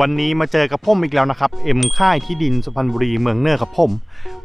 วันนี้มาเจอกับผมอีกแล้วนะครับ เอ็มค่ายที่ดินสุพรรณบุรีเมืองเนอร์ครับผม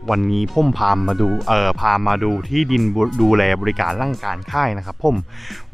วันนี้ผมพามาดูเอ่อพามาดูที่ดินดูแลบริการร่างการค่ายนะครับผม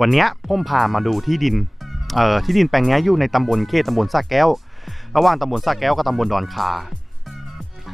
วันนี้ยผมพามาดูที่ดินเอ่อที่ดินแปลงนี้อยู่ในตำบลเขตตำบลสะแก้ว ระหว่างตำบลสะแก้วกับตำบลดอนคา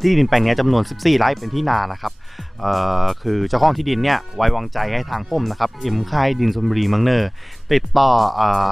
ที่ดินแปลงนี้จำนวน 14 ไร่เป็นที่นานะครับเอ่อคือเจ้าของที่ดินเนี่ยไว้วางใจให้ทางผมนะครับเอ็มค่ายดินสุพรรณบุรีเมืองเนอร์ติดต่อเอ่อ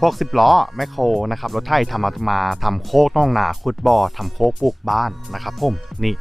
พวก 10 ล้อแมคโครนะครับรถไถทำมามาทำโคกน่องนาขุดบ่อทำโคกปลูกบ้านนะครับผมนี่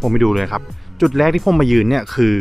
ผมไปดูเลยครับ จุดแรกที่ผมมายืนเนี่ยคือ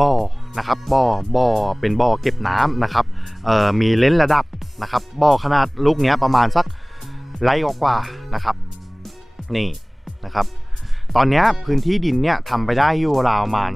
บ่อนะครับบ่อบ่อเป็นบ่อเก็บน้ำนะครับเอ่อมีเลนระดับนะครับบ่อขนาดลูกเนี้ยประมาณสักไร่กว่านะครับ นี่นะครับ ตอนนี้พื้นที่ดินเนี่ยทำไปได้อยู่ราวประมาณ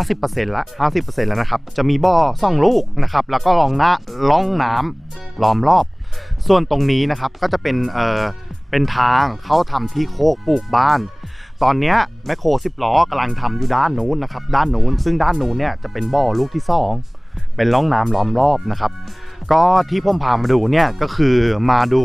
50%ละ50%แล้วนะครับ จะมีบ่อซ่องลูกนะครับ แล้วก็รองหน้าล่องน้ำล้อมรอบ ส่วนตรงนี้นะครับก็จะเป็นเอ่อเป็นทางเข้าทำที่โคกปลูกบ้าน ตอนเนี้ยแมคโคร10ล้อกำลังทำอยู่ด้านนู้นนะครับด้านนู้น ซึ่งด้านนู้นเนี่ยจะเป็นบ่อลูกที่สองเป็นร่องน้ำล้อมรอบนะครับก็ที่ผมพามาดูเนี่ยก็คือมาดู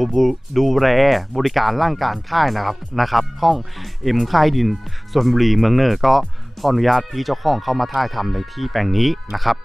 ดูแลบริการร่างการค่ายนะครับนะครับห้องเอ็มค่ายดินส่วนบุรีเมืองเนอร์ก็ ขออนุญาตพี่เจ้าของเข้ามาถ่ายทำในที่แปลงนี้นะครับ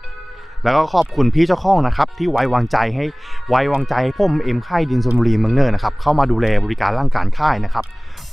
แล้วก็ขอบคุณพี่เจ้าของนะครับ ที่ไว้วางใจให้ไว้วางใจให้ผมเอ็มค่ายดินส่วนบุรีเมืองเนอร์นะครับเข้ามาดูแลบริการร่างการค่ายนะครับ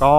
ก็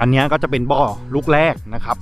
อันนี้ก็จะเป็นบ่อลูกแรกนะครับ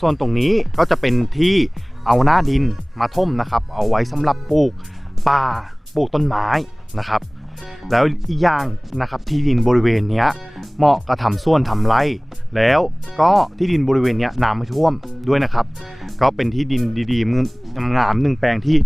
ส่วนตรงนี้ก็จะเป็นที่เอาหน้าดินมาท่มนะครับ เอาไว้สำหรับปลูกป่าปลูกต้นไม้นะครับ แล้วอีกอย่างนะครับที่ดินบริเวณเนี้ยเหมาะกับทำส่วนทำไร่ แล้วก็ที่ดินบริเวณเนี้ยน้ำไม่ท่วมด้วยนะครับ ก็เป็นที่ดินดีๆงงามหนึ่งแปลงที่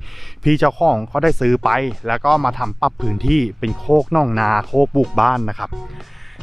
พี่เจ้าของเขาได้ซื้อไป แล้วก็มาทำปรับพื้นที่เป็นโคกน่องนาโคกปลูกบ้านนะครับ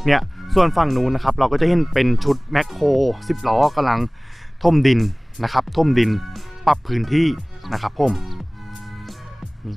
เนี่ยส่วนฝั่งนู้นนะครับเราก็จะเห็นเป็นชุดแมคโคร10ล้อกำลังท่มดินนะครับท่มดินปรับพื้นที่นะครับผมนี่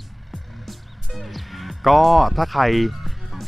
ก็ถ้าใคร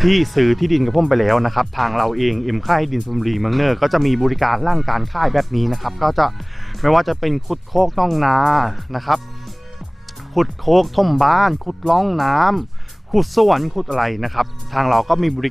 ที่ซื้อที่ดินกับผมไปแล้วนะครับ ทางเราเองเอ็มค่ายดินสุมรีเมืองเนอร์ก็จะมีบริการร่างการค่ายแบบนี้นะครับ ก็จะไม่ว่าจะเป็นขุดโคกน่องนานะครับ ขุดโคกท่มบ้าน ขุดล่องน้ำขุดสวนขุดอะไรนะครับ ทางเราก็มีบริ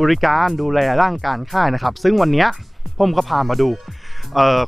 บริการดูแลร่างการค่ายนะครับ ซึ่งวันนี้ยผมก็พามาดู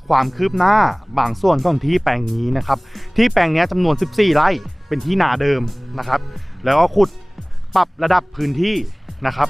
ความคืบหน้าบางส่วนของที่แปลงนี้นะครับ ที่แปลงนี้จำนวน 14 ไร่เป็นที่นาเดิมนะครับ แล้วก็ขุดปรับระดับพื้นที่นะครับ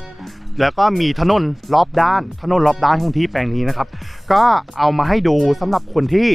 แล้วก็มีถนนรอบด้าน ถนนรอบด้านของที่แปลงนี้นะครับ ก็เอามาให้ดูสำหรับคนที่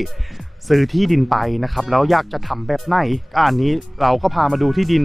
ซื้อที่ดินไปนะครับ แล้วอยากจะทำแบบไหนก็อันนี้เราก็พามาดูที่ดิน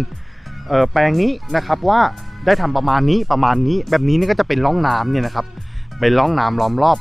แปลงนี้นะครับว่าได้ทำประมาณนี้ประมาณนี้แบบนี้นี่ก็จะเป็นร่องน้ำเนี่ยนะครับเป็นร่องน้ำล้อมรอบ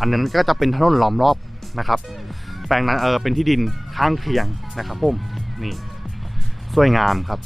อันนั้นก็จะเป็นถนนล้อมรอบนะครับ แปลงนั้นเออเป็นที่ดินข้างเคียงนะครับผมนี่สวยงามครับ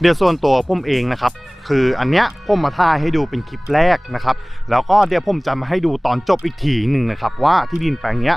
เดี๋ยวส่วนตัวผมเองนะครับ คืออันเนี้ยผมมาถ่ายให้ดูเป็นคลิปแรกนะครับ แล้วก็เดี๋ยวผมจะมาให้ดูตอนจบอีกทีหนึ่งนะครับ ว่าที่ดินแปลงเนี้ย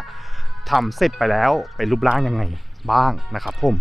ทำเสร็จไปแล้วเป็นรูปร่างยังไงบ้างนะครับผม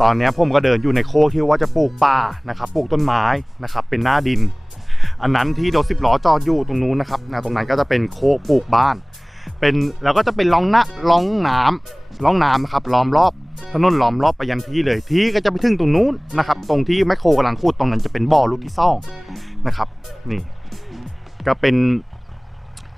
ตอนเนี้ยผมก็เดินอยู่ในโคกที่ว่าจะปลูกป่านะครับ ปลูกต้นไม้นะครับ เป็นหน้าดิน อันนั้นที่รถสิบล้อจอดอยู่ตรงนู้นนะครับนะตรงนั้นก็จะเป็นโคกปลูกบ้าน เป็นแล้วก็จะเป็นร่องน้ำร่องน้ำร่องน้ำนะครับล้อมรอบถนนล้อมรอบไปยันที่เลย ที่ก็จะไปถึงตรงนู้นนะครับ ตรงที่แมคโครกำลังพูดตรงนั้นจะเป็นบ่อลูกที่ซ่องนะครับ นี่ ก็เป็น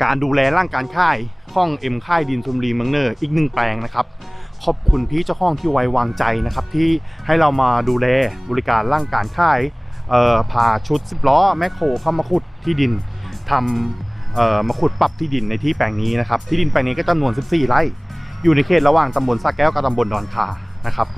การดูแลร่างการค่ายห้องเอ็มค่ายดินซุมรีเมืองเนอร์อีกหนึ่งแปลงนะครับขอบคุณพี่เจ้าของที่ไว้วางใจนะครับที่ให้เรามาดูแลบริการร่างการค่ายพาชุดสิบล้อแมคโครเข้ามาขุดที่ดินทำ มาขุดปรับที่ดินในที่แปลงนี้นะครับ ที่ดินแปลงนี้ก็จำนวน 14 ไร่ อยู่ในเขตระหว่างตำบลสระแก้วกับตำบลดอนคานะครับ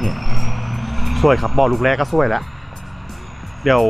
เนี่ยสวยครับบ่อลูกแรกก็สวยแล้ว เดี๋ยว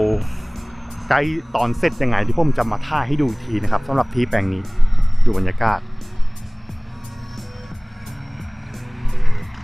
ใกล้ตอนเสร็จยังไงที่ผมจะมาท่าให้ดูอีกทีนะครับสำหรับที่แปลงนี้ดูบรรยากาศ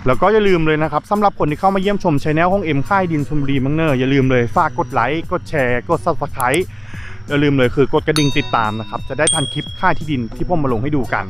แล้วก็อย่าลืมเลยนะครับสำหรับคนที่เข้ามาเยี่ยมชมช anel ห้องเอ็มค่ายดินชลบุรีมังเนอร์อย่าลืมเลยฝากกดไลค์กดแชร์กด subscribe อย่าลืมเลยคือกดกระดิ่งติดตามนะครับจะได้ทันคลิปค่ายที่ดินที่ผมมาลงให้ดูกัน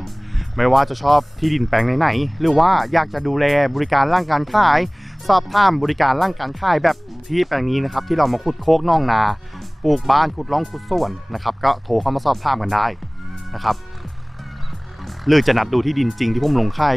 ไม่ว่าจะชอบที่ดินแปลงไหนๆหรือว่าอยากจะดูแลบริการร่างการขาย สอบถามบริการร่างการขายแบบที่แปลงนี้นะครับที่เรามาขุดโคกน่องนาปลูกบ้านขุดร่องขุดสวนนะครับก็โทรเข้ามาสอบถามกันได้นะครับหรือจะนัดดูที่ดินจริงที่ผมลงค่าย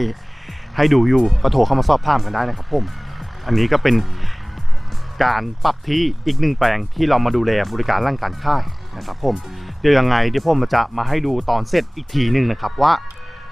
ให้ดูอยู่ก็โทรเข้ามาสอบถามกันได้นะครับผมอันนี้ก็เป็นการปรับที่อีกหนึ่งแปลงที่เรามาดูแลบริการร่างการค่ายนะครับผมเดี๋ยวยังไงเดี๋ยวผมจะมาให้ดูตอนเสร็จอีกทีหนึ่งนะครับว่า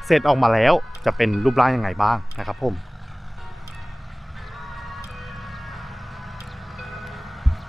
เสร็จออกมาแล้วจะเป็นรูปร่างยังไงบ้างนะครับผม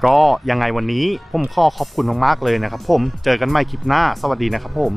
ก็ยังไงวันนี้ผมขอขอบคุณมากๆเลยนะครับผมเจอกันใหม่คลิปหน้าสวัสดีนะครับผม